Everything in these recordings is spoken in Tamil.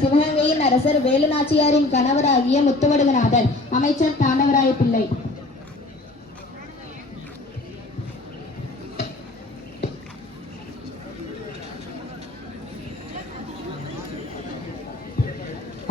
சிவகங்கையின் அரசர் வேலுநாச்சியாரின் கணவராகிய முத்துவடுகநாதன் அமைச்சர் தாண்டவராய பிள்ளை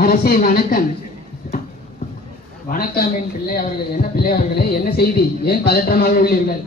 அரசே வணக்கம். வணக்கம் என் பிள்ளை அவர்கள் என்ன பிள்ளை அவர்களே என்ன செய்தி? ஏன் பதற்றமாக உள்ளீர்கள்?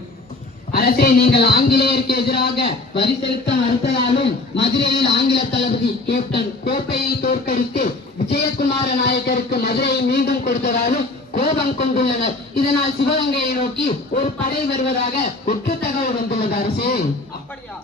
அரசே நீங்கள் ஆங்கிலேயருக்கு எதிராக வரி செலுத்த மறுத்ததாலும் மதுரையில் ஆங்கில தளபதி கேப்டன் கோப்பையை தோற்கடித்து விஜயகுமார நாயக்கருக்கு மதுரையை மீண்டும் கொடுத்ததாலும் கோபம் கொண்டுள்ளனர். இதனால் சிவகங்கையை நோக்கி ஒரு படை வருவதாக குற்ற தகவல் வந்துள்ளது அரசே. அப்படியா?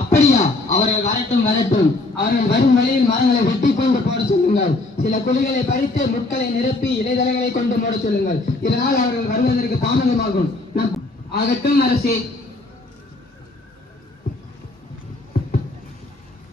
அப்படியா? அவர்கள் வரட்டும் வரட்டும் அவர்கள் வரும் வழியில் மரங்களை வெட்டி கொண்டு போட சொல்லுங்கள். சில குழிகளை பறித்து முட்களை நிரப்பி இலைதலைகளை கொண்டு மூட சொல்லுங்கள். இதனால் அவர்கள் வருவதற்கு தாமதமாகும். நம்- ஆகட்டும் அரசே.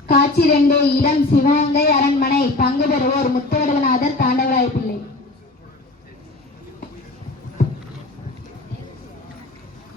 காட்சி ரெண்டு இடம் சிவகங்கை அரண்மனை. பங்கு பெறுவோர் முத்துவடுகநாதர் தாண்டவராய பிள்ளை.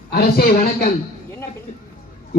அரசே வணக்கம்.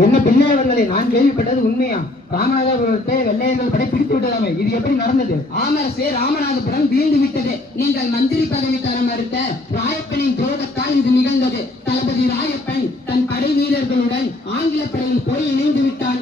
என்ன பிள்ளை அவர்களே? நான் கேள்விப்பட்டது உண்மையா? ராமநாதபுரத்தை வெள்ளையர்கள் படை பிடித்து விட்டதாமே. இது எப்படி நடந்தது? ஆமரசே ராமநாதபுரம் வீழ்ந்து விட்டது. நீங்கள் மந்திரி பதவி தர மறுத்த ராயப்பனின் துரோகத்தால் இது நிகழ்ந்தது. தளபதி ராயப்பன் தன் படை வீரர்களுடன் ஆங்கில படையில் போய் இணைந்து விட்டான்.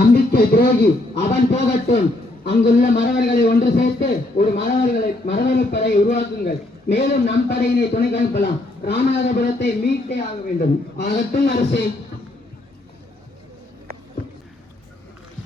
நம்பிக்கை துரோகி அவன் போகட்டும். அங்குள்ள மறவர்களை ஒன்று சேர்த்து ஒரு மறவர்களை மறவர் படை உருவாக்குங்கள். மேலும் நம் படையினை துணை அனுப்பலாம். ராமநாதபுரத்தை மீட்டே ஆக வேண்டும். ஆகட்டும் அரசே.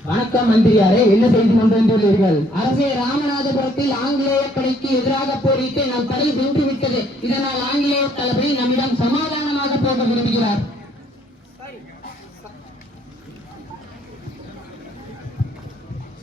வணக்கம் மந்திரியாரே என்ன செய்து கொண்டு வந்துள்ளீர்கள்? அரசே ராமநாதபுரத்தில் ஆங்கிலேய படைக்கு எதிராக போரிட்டு நம் படை வென்று விட்டது. இதனால் ஆங்கிலேய தளபதி நம்மிடம் சமாதானமாக போக விரும்புகிறார்.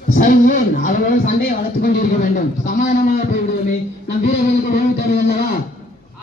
சரி ஏன்? அவர்களோடு சண்டையை வளர்த்துக் கொண்டிருக்க வேண்டும். சமாதானமாக போய்விடுவோமே. நம் வீரர்களுக்கு உணவு தருவது அல்லவா?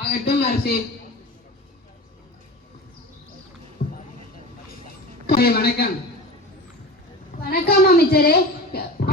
ஆகட்டும் அரசே. வணக்கம். வணக்கம் அமைச்சரே.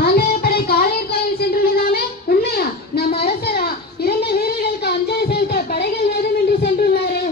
ஆங்கிலேய படை காளையர் கோயில் சென்றுள்ளதாமே? உண்மையா? நம் அரசரா? இரண்டு வீரர்களுக்கு அஞ்சலி செலுத்த படைகள் வேண்டுமென்று சென்றுள்ளாரே.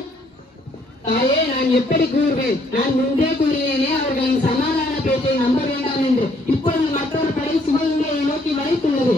தாயே நான் எப்படி கூறுவேன்? நான் முன்பே கூறினேனே அவர்களின் சமாதான பேச்சை நம்ப வேண்டாம் என்று. இப்பொழுது மற்றொரு படை சிவகங்கையை நோக்கி வளைத்துள்ளது.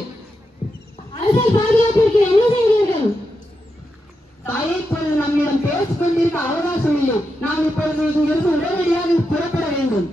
அரசர் பாதுகாப்பிற்கு என்ன செய்தீர்கள் தாயே இப்பொழுது நம்மிடம் கொண்டிருக்க அவகாசம் இல்லை. நாம் இப்பொழுது இங்கிருந்து உடனடியாக புறப்பட வேண்டும்.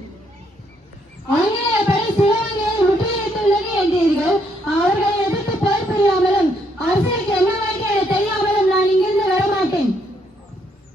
ஆங்கிலேய படை சிவகங்கையை முற்றுகையிட்டுள்ளது என்றீர்கள். அவர்களை எதிர்த்து போர் புரியாமலும் அரசருக்கு என்ன வாழ்க்கை என தெரியாமலும் நான் இங்கிருந்து வரமாட்டேன்.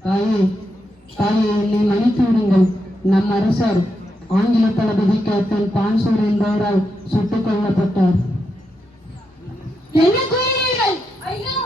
தாயே தாயே என்னை மன்னித்து விடுங்கள். நம் அரசர் ஆங்கில தளபதி கேப்டன் பான்சூர் என்பவரால் சுட்டுக் கொல்லப்பட்டார். என்ன ஐயோ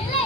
இல்லை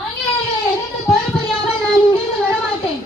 ஆங்கிலேயர்களை எதிர்த்து போர் புரியாமல் நான் இங்கிருந்து வரமாட்டேன்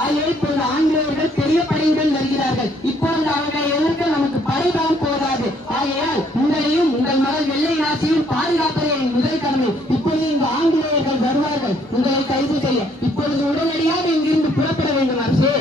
தாயே இப்பொழுது ஆங்கிலேயர்கள் பெரிய படையுடன் வருகிறார்கள் இப்பொழுது அவர்களை எதிர்க்க நமக்கு படைபலம் போதாது. ஆகையால் உங்களையும் உங்கள் மகள் வெள்ளை நாச்சியும் பாதுகாப்பதே என் முதல் கடமை. இப்பொழுது இந்த ஆங்கிலேயர்கள் வருவார்கள். உங்களை கைது செய்ய. இப்பொழுது உடனடியாக இங்கிருந்து புறப்பட வேண்டும் அரசே.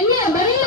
என்ன? என்ன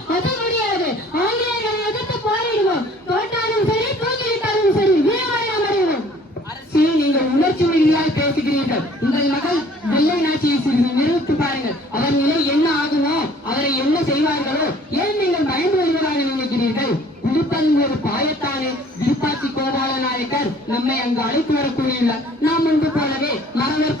அது முடியாது. ஆங்கிலேயர்களை எதிர்த்து போரிடுவோம். தோற்றாலும் சரி தூக்கிவிட்டாலும் சரி வீரமணி அமருவோம். அரசே நீங்கள் உணர்ச்சி மொழியால் பேசுகிறீர்கள். உங்கள் மகள் வெள்ளை நாச்சியை சிறிது நிறுத்தி பாருங்கள். அவர் நிலை என்ன ஆகுமோ அவரை என்ன செய்வார்களோ ஏன் நீங்கள் பயந்து வருவதாக நினைக்கிறீர்கள்? விழுப்பன் ஒரு பாயத்தானே. விருப்பாச்சி கோபால நாயக்கர் நம்மை அங்கு அழைத்து வர கூறியுள்ளார் நாம் முன்பு போலவே மரவர்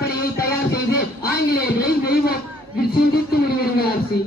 படையை தயார் செய்து ஆங்கிலேயர்களை வெய்வோம் சிந்தித்து முடிவெடுங்கள் அரசு.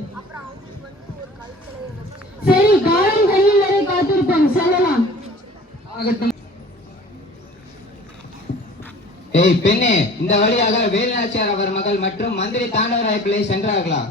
ஏய் பெண்ணே இந்த வழியாக வேலுநாச்சியார் அவர் மகள் மற்றும் மந்திரி தாண்டவராய பிள்ளை சென்றார்களா?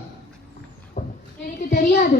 எனக்கு தெரியாது.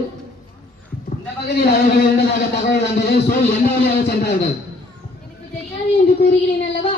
இந்த பகுதியில் அவர்கள் இருந்ததாக தகவல் வந்தது. சொல் என்ன வழியாக சென்றார்கள்? எனக்கு தெரியாது என்று கூறுகிறேன் அல்லவா?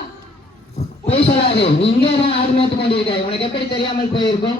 போய் சொல்லாதே நீ இங்கே தான் ஆடு மேய்த்து கொண்டிருக்காய் உனக்கு எப்படி தெரியாமல் போயிருக்கும்?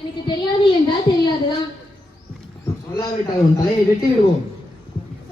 எனக்கு தெரியாது என்றால் தெரியாதுதான். சொல்லாவிட்டால் உன் தலையை வெட்டி விடுவோம்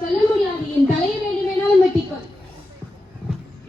சொல்ல முடியாது. என் தலையை வேண்டுமென்றாலும் வெட்டிக்கொள்.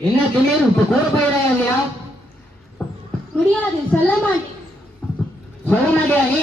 என்ன திடீர் இப்ப கூட போயிடா இல்லையா? முடியாது சொல்ல மாட்டேன். சொல்ல மாட்டியா நீ?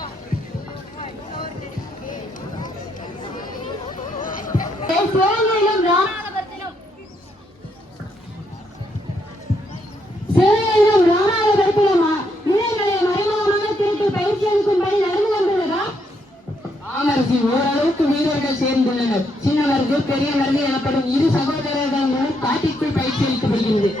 சின்னவர்கள் பெரியவர்கள் எனப்படும் இரு சகோதரர்கள் மூலம் காட்டிற்குள் பயிற்சி அளிக்கப்படுகிறது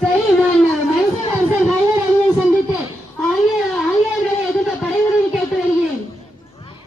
சரி நான் மைசூர் அரசர் ஹைதர் அலியை சந்தித்து ஆங்கில ஆங்கிலேயர்களை எதிர்க்க படை உதவி கேட்டு வருகிறேன்.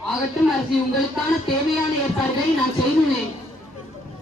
ஆகட்டும் அரசி உங்களுக்கான தேவையான ஏற்பாடுகளை நான் செய்துள்ளேன்.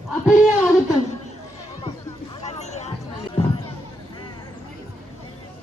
அப்படியே ஆகட்டும்.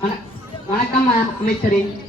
வண- வணக்கம் அமைச்சரே.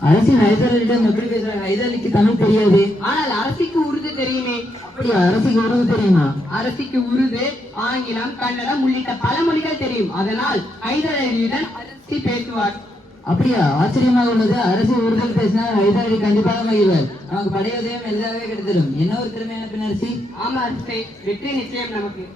அரசின் ஹைதரலிடம் எப்படி பேசுற? ஹைதரலிக்கு தமிழ் தெரியாது. ஆனால் அரசிக்கு உருது தெரியுமே. அப்படியா அரசிக்கு உருது தெரியுமா? அரசிக்கு உருது ஆங்கிலம் கன்னடம் உள்ளிட்ட பல மொழிகள் தெரியும். அதனால் ஹைதரலியுடன் அரசி பேசுவார். அப்படியா? ஆச்சரியமாக உள்ளது. அரசு உறுதியில் பேசினால் ஹைதராலி கண்டிப்பாக மகிழ்வார். நமக்கு படையுதயம் எளிதாகவே கிடைத்திடும். என்ன ஒரு திறமையான பின்னரசி ஆமா அரசே வெற்றி நிச்சயம் நமக்கு.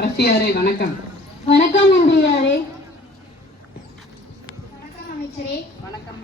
அரசியாரே வணக்கம். வணக்கம் மந்திரியாரே வணக்கம் அமைச்சரே. வணக்கம்.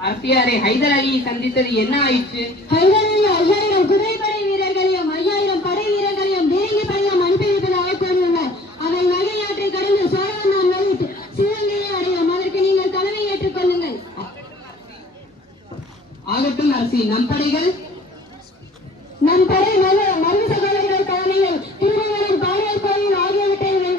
அரசியாரே ஹைதர் அலியை சந்தித்தது என்ன ஆயிற்று? ஹைதர்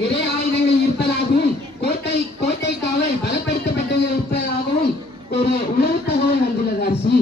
நிறைய ஆயுதங்கள் இருப்பதாகவும் கோட்டை கோட்டை காவல் பலப்படுத்தப்பட்டு இருப்பதாகவும் ஒரு உளவு தகவல் வந்துள்ளது அரசி.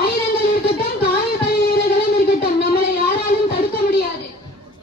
ஆயுதங்கள் இருக்கட்டும் காவல் படை வீரர்களும் இருக்கட்டும் நம்மளை யாராலும் தடுக்க முடியாது.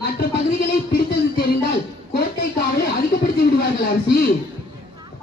மற்ற பகுதிகளை பிடித்தது தெரிந்தால் கோட்டை காவலை அதிகப்படுத்தி விடுவார்கள் அரசி.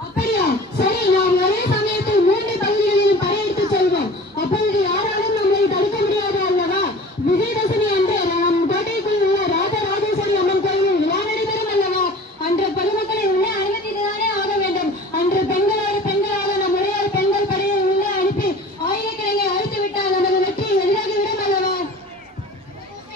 அப்படியா? சரி நாம் ஒரே சமயத்தில் மூன்று பகுதிகளிலும் படையெடுத்து செல்வோம். அப்பொழுது யாராலும் நம்மை தடுக்க முடியாது அல்லவா? விஜயதசமி அன்று நம் கோட்டைக்குள் உள்ள ராஜராஜேஸ்வரி அம்மன் கோயிலில் விழா நடைபெறும் அல்லவா அன்று பொதுமக்களை உள்ளே அனுமதித்துதானே ஆக வேண்டும் அன்று பெண்களோடு பெண்களாக நம்முடைய பெண்கள் படையை உள்ளே அனுப்பி ஆயுதக்கிழங்கை அறுத்து விட்டால் நமது வெற்றி எளிதாகிவிடும் அல்லவா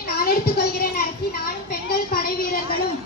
நான் எடுத்துக் கொள்கிறேன் அரசி நானும் பெண்கள் படை வீரர்களும்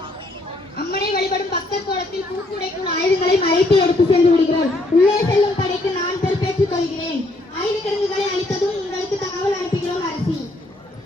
அம்மனை வழிபடும் பக்தர் கோலத்தில் பூக்குடைக்கும் ஆயுதங்களை மறைத்து எடுத்து சென்று விடுகிறோம் உள்ளே செல்லும் படைக்கு நான் பொறுப்பேற்றுக் கொள்கிறேன் ஆயுத கிடங்குகளை அளித்ததும் உங்களுக்கு தகவல் அனுப்புகிறோம் அரசி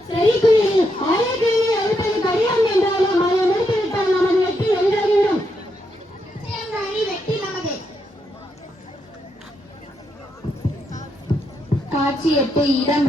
சரி குயில் ஆயுதக்கிழங்கை அறுப்பது கடினம் என்றாலும் அதை முடித்துவிட்டால் நமது வெற்றி எளிதாகிவிடும் நிச்சயம் ராணி வெற்றி நமதே காட்சி எட்டு இடம்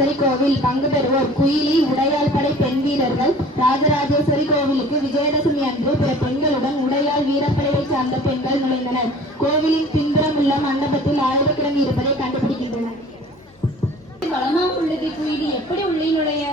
ராஜராஜேஸ்வரி கோவில் பங்கு பெறுவோர் குயிலி உடையாள் படை பெண் வீரர்கள். ராஜராஜேஸ்வரி கோவிலுக்கு விஜயதசமி அன்று பிற பெண்களுடன் உடையாள் வீரப்படையை சார்ந்த பெண்கள் நுழைந்தனர். கோவிலின் பின்புறம் உள்ள மண்டபத்தில் ஆயிரக்கிழங்கு இருப்பதை கண்டுபிடிக்கின்றனர். பலமாக உள்ளது குயிலி எப்படி உள்ளே நுழைய?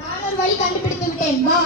நான் ஒரு வழி கண்டுபிடித்து விட்டேன். வா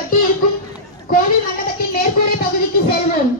ஒட்டி இருக்கும் கோவில் மண்டபத்தின் மேற்கூரை பகுதிக்கு செல்வோம்.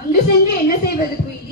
அங்கு சென்று என்ன செய்வது குயிலி?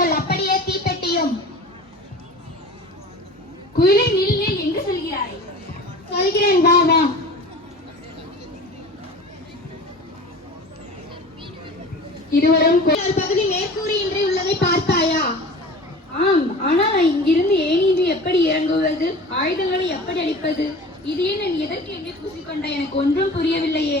ஆயுதங்களை எப்படி அளிப்பது இது என்ன நீ எதற்கு என்னை பூசிக்கொண்ட எனக்கு ஒன்றும் புரியவில்லையே.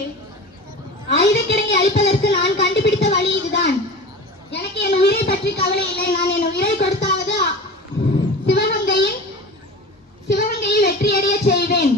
ஆயுத கிடங்கை அழிப்பதற்கு நான் கண்டுபிடித்த வழி இதுதான். எனக்கு என் உயிரை பற்றி கவலை இல்லை. நான் என் உயிரை கொடுத்தாவது சிவகங்கையின் சிவகங்கையை வெற்றியடைய செய்வேன்.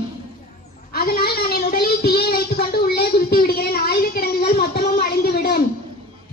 அதனால் நான் என் உடலில் தீயை வைத்துக் கொண்டு உள்ளே குதித்து விடுகிறேன். ஆயுத கிடங்குகள் மொத்தமும் அழிந்துவிடும்.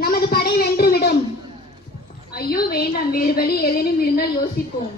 நமது படை வென்றுவிடும். ஐயோ வேண்டாம். வேறு வழி ஏதேனும் இருந்தால் யோசிப்போம்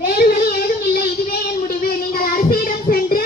வேறு வழி ஏதும் இல்லை இதுவே என் முடிவு நீங்கள் அரசியிடம் சென்று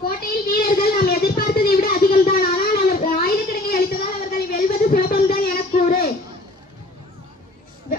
கோட்டையில் வீரர்கள் நாம் எதிர்பார்த்ததை விட அதிகம்தான் ஆனால் அவர் ஆயுத கிடங்கை அளித்ததால் அவர்களை வெல்வது சுலபம்தான் என கூறு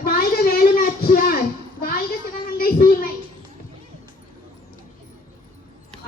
வாழ்க வேலுநாச்சியார் வாழ்க சிவகங்கை சீமை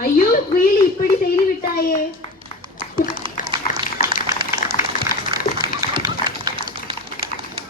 ஐயோ குயில் இப்படி செய்து விட்டாயே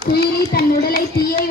குயிலி தன் உடலை தீயை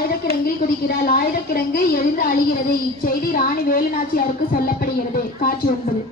ஆயுதக்கிடங்கில் குதிக்கிறாள் ஆயுதக்கிடங்கு எழுந்து அழிகிறது. இச்செய்தி ராணி வேலுநாச்சியாருக்கு சொல்லப்படுகிறது. காட்சி ஒன்பது.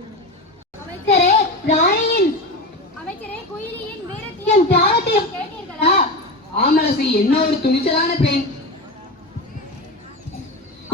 அமைச்சரே ராணியின் அமைச்சரே வீரியின் வீரத்தையும் தியாகத்தையும் கேட்டீர்களா? ஆமரசி என்ன ஒரு துணிச்சலான பெண்.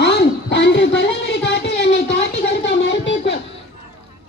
ஆம் அன்று கொல்லங்குடி காட்டில் என்னை காட்டி கொடுக்க மறுத்து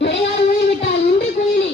இடையால் ஊறிவிட்டாள் இன்று குயிலி.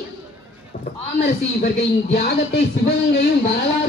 ஆமரசி இவர்களின் தியாகத்தை சிவகங்கையும் மறவாது